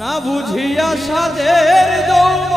না বুঝিয়া সাদের যৌব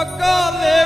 অকালে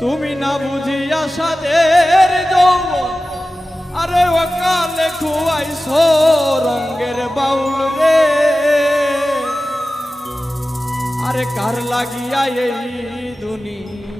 তুমি না বুঝিয়া সাদের যৌব আরে অকালে খুয়াইছ রঙ্গের বাউল রে। আরে কার লাগিয়া এই দুনিয়ায়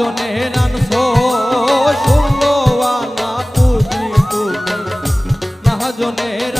মহাজনের আনছো ষোলো আনা পুঁজি তুমি। মহাজনের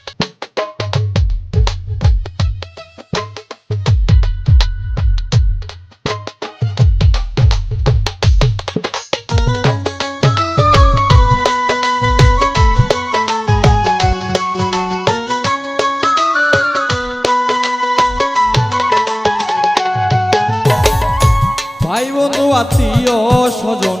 ভাই বন্ধু আত্মীয় স্বজন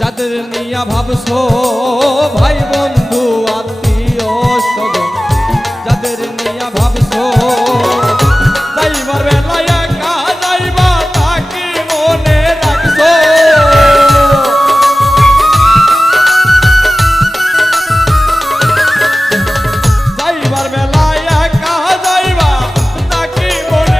যাদের নিয়া ভাবছ ভাই বন্ধু আত্মীয়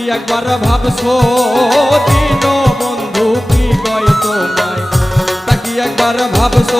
তাকি একবার ভাবছ দিন বন্ধু কি গয় তোমায়? তাকি একবার ভাবছ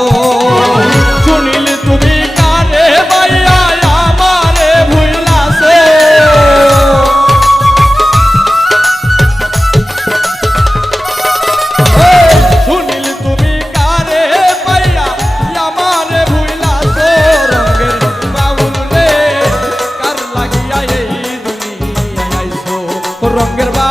শুনিল